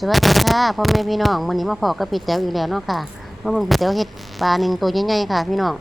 สวัสดีค่ะพ่อแม่พี่น้องวันนี้มาพอกับพี่แต๋วอีกแล้วเนาะค่ะมาเบิ่งพี่แต๋วเฮ็ดปลาหนึ่งตัวใหญ่ๆค่ะ พี่น้อง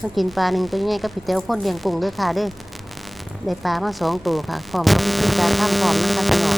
มากินปลาหนึ่งตัวใหญ่กับพี่แต๋วคนเลี้ยงกุ้งด้อค่ะด้อได้ปลามาสองตัวค่ะพร้อมกับวิธีการทำพร้อมนะคะพี่น้อง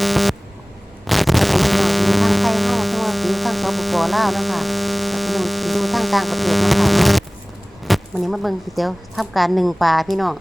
พี่น้องมีทั้งไทยเฮาทั้งว่าสีทั้งสปปลาวนะคะแล้วพี่น้องดูทั้งต่างประเทศนะคะวันนี้มาเบิ่งพี่แต๋วทำการหนึ่งปลาพี่น้อง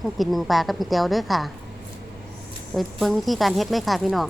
ต้องกินหนึ่งปลากับพี่แต๋วด้อค่ะไปเบิ่งวิธีการเฮ็ดเลยค่ะพี่น้อง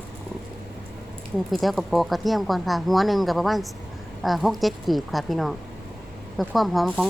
นี่พี่เจ้ากระโปกกระเทียมก่อนค่ะ หัวหนึ่งกับประมาณหกเจ็ดกีบค่ะพี่น้องเพื่อความหอมของ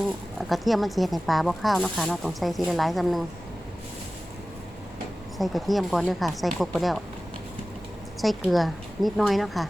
กระเทียมมันเฮ็ดให้ปลาบ่ข้าวนะคะเนาะต้องใส่ทีละหลายจำหนึ่งใส่กระเทียมก่อนเลยค่ะ ใส่ครบไปแล้ว ใส่เกลือนิดหน้อยเนาะค่ะ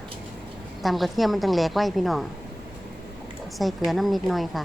ตำกระเทียมมันจังแหลกไว้พี่น้อง ใส่เกลือน้ำนิดหน่อยค่ะ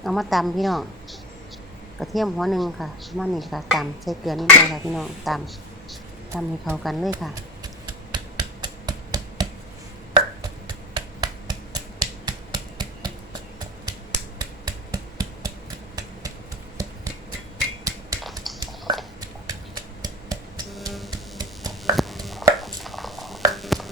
เอามาตำพี่น้อง กระเทียมหัวหนึ่งค่ะประมาณนี้ค่ะตำใส่เกลือนิดหน่อยค่ะพี่น้องตำตำให้เข้ากันเลยค่ะ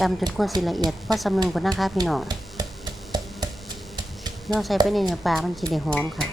ตำจนกว่าสิละเอียดพอสำนึงก่อนนะคะพี่น้องเนาะใส่ไปในเนื้อปลามันสิได้หอมค่ะ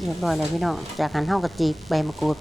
เรียบร้อยแล้วพี่น้อง จากหันเท่ากระจีบใบมะกรูด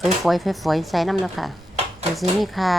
เป็นฝอยๆฝอยๆใส่น้ำแล้วค่ะใส่ซีนีคา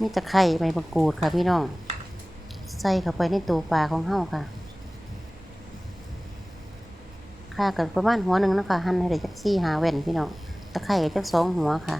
นี่ตะไคร้ใบมะกรูดค่ะพี่น้อง ใส่เข้าไปในตัวปลาของเฮาค่ะ ค่ากันประมาณหัวหนึ่งนะคะหั่นให้ได้จักซี่หาแว่นพี่น้องตะไคร้จักสองหัวค่ะ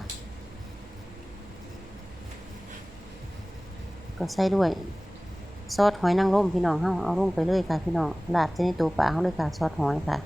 ก็ใส่ด้วยซอสหอยนางรมพี่น้องเฮาเอาลงไปเลยค่ะพี่น้องราดใส่ในตัวปลาเฮาเลยค่ะซอสหอยค่ะ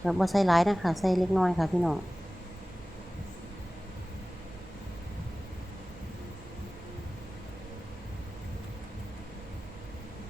แล้วบ่ใส่หลายนะคะใส่เล็กน้อยค่ะพี่น้อง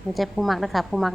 ไม่ใช่ผู้มักนะคะผู้มัก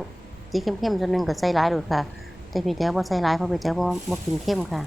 จีเข้มๆจนหนึ่งก็ใส่หลายดูค่ะ แต่พี่แจ๋วบ่ใส่หลายเพราะพี่แจ๋วบ่บ่กินเข้มค่ะ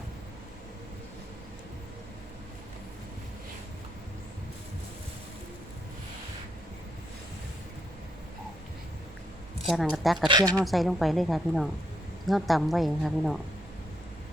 จากนั้นก็ตักกระเทียมเฮาใส่ลงไปเลยค่ะพี่น้องที่เฮาตำไว้ค่ะพี่น้อง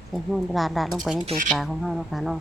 ใส่หุ่นลาดราดลงไปในตัวปลาของเฮาเนาะค่ะเนาะ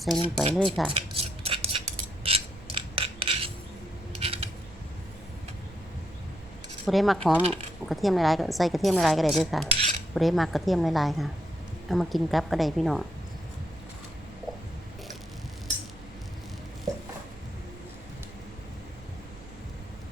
ใส่ลงไปเลยค่ะผู้ใดมักหอมกระเทียมลายๆก็ใส่กระเทียมลายๆก็ได้ด้วยค่ะผู้ใดมักกระเทียมลายๆค่ะ เอามากินกับก็ได้พี่น้อง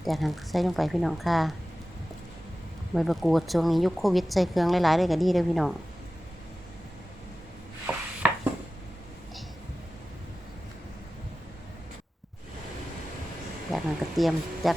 จากนั้นใส่ลงไปพี่น้องค่ะใบมะกรูดช่วงนี้ยุคโควิดใส่เครื่องหลายๆเลยก็ดีเลยพี่น้อง ก็เตรียมจาก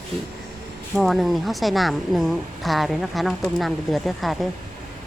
หม้อหนึ่งนี่เขาใส่น้ำหนึ่งถาเลยนะคะเนาะต้มน้ำเดือดเด้อค่ะเด้อ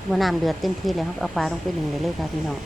เมื่อน้ำเดือดเต็มที่แล้วเขาเอาปลาลงไปหนึ่งเลยเลยค่ะพี่น้อง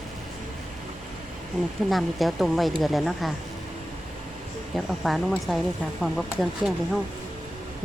อันนี้คือน้ำที่แต้วต้มไว้เดือดแล้วนะคะเดี๋ยวเอาปลาลงมาใส่เลยค่ะพร้อมกับเครื่องเคียงที่เขา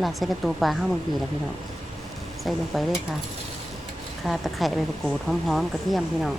ลาดใส่กระตูปลาเข้ามาบีแล้วพี่น้องใส่ลงไปเลยค่ะข่าตะไคร้ใบมะกรูดหอมๆกระเทียมพี่น้อง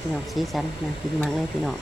พี่น้ องสีสันนะกินมากเลยพี่น้อง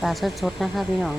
ปลาสดๆนะคะพี่น้อง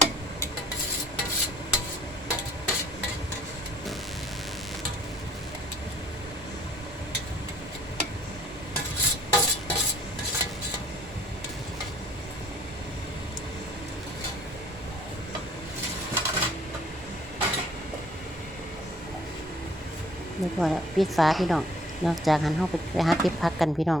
เรียบร้อแล้วปิดฟ้าพี่น้อง นอกจากหันเข้าไปไปหาเก็บพักกันพี่น้อง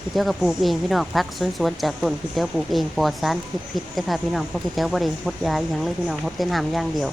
พี่เจ้าก็ปลูกเองพี่น้องพักสวนๆจากต้นพี่เจ้าปลูกเองปลอดสารพิษพิษเด้ค่ะพี่น้องเพราะพี่เจ้าบ่ได้หดยาอย่างเลยพี่น้องหดแต่น้ำอย่างเดียว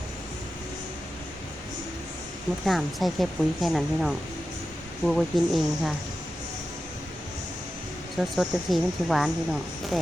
มดน้ำใส่แค่ปุ๋ยแค่นั้นพี่น้องปลูกไว้กินเองค่ะสดๆจังสีมันสิหวานพี่น้องแซ่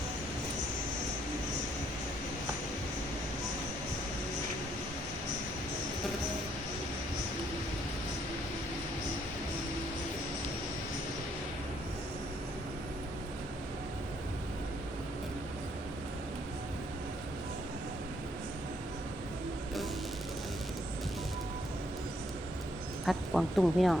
พัดกวางตุ้งพี่น้อง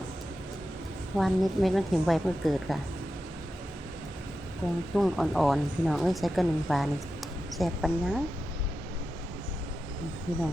วันนิดเม็ดมันถิ่มไวเพื่อเกิดค่ะกวางตุ้งอ่อนๆพี่น้องเอ้ยใส่กระหนึ่งปลานี่แซ่บปัญญาพี่น้อง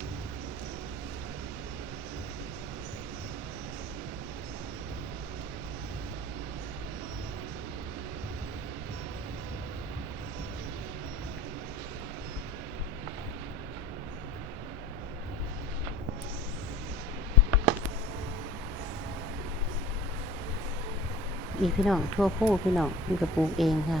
อีกพี่น้องทั่วผู้พี่น้องมีกระปลูกเองค่ะ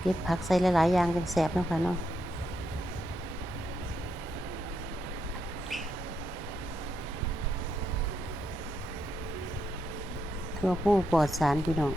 เก็บผักใส่หลายๆอย่างจังแซ่บนะคะเนาะทั่วผู้ปลอดสารพี่น้อง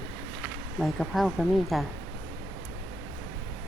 ใบกระเพราก็มีค่ะ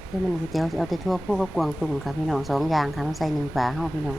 เพื่อมันก๋วยเตี๋ยวเอาแต่ทั่วผู้ก็กวางตุ่มค่ะพี่น้องสองอย่างค่ะมาใส่หนึ่งฝาห้าพี่น้อง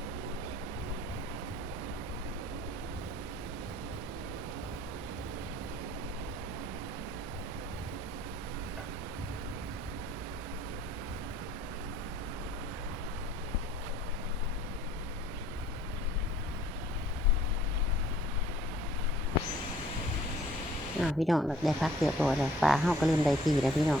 พี่น้องได้พักเรียบร้อยแล้วปลาเฮาก็เริ่มได้ที่แล้วพี่น้อง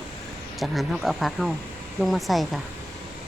จากหันเฮาก็เอาพักเฮาลงมาใส่ค่ะ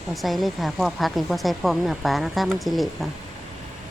เอาใส่เลยค่ะพราะพักนี่พ่อใส่พร้อมเนื้อปลานะคะมันสิเละค่ะ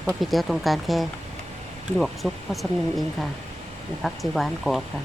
พราะพี่เตี้ยวตรงการแค่ลวกซุปพ่อสำนึงเองค่ะในพักจีหวานกรอบค่ะ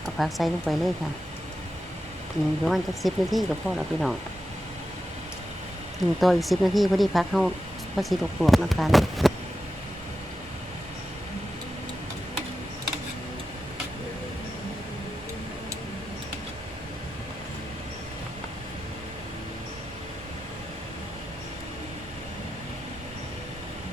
เอาพักใส่ลงไปเลยค่ะอืมประมาณจักสิบนาทีก็พอแล้วพี่น้องหนึ่งตัวอีกสิบนาทีพอดีพักเฮาพอสิลวกๆนะคะ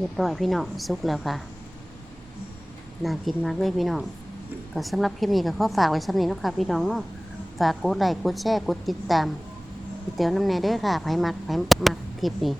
เรียบร้อยพี่น้องสุกแล้วค่ะน่ากินมากเลยพี่น้องก็สำหรับคลิปนี้ก็ขอฝากไว้สำนี้นะค่ะพี่น้องเนาะฝากกดไลค์กดแชร์กดติดตามพี่เตียวน้ำแน่เด้อค่ะไผ่มักไผ่มักคลิปนี้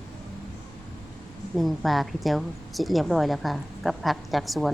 หนึ่งปลาพี่เตียวสิเรียบร้อยแล้วค่ะ กับผักจากสวน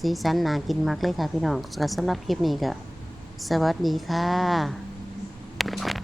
สีสันน่ากินมากเลยค่ะพี่น้องก็สำหรับคลิปนี้ก็สวัสดีค่ะ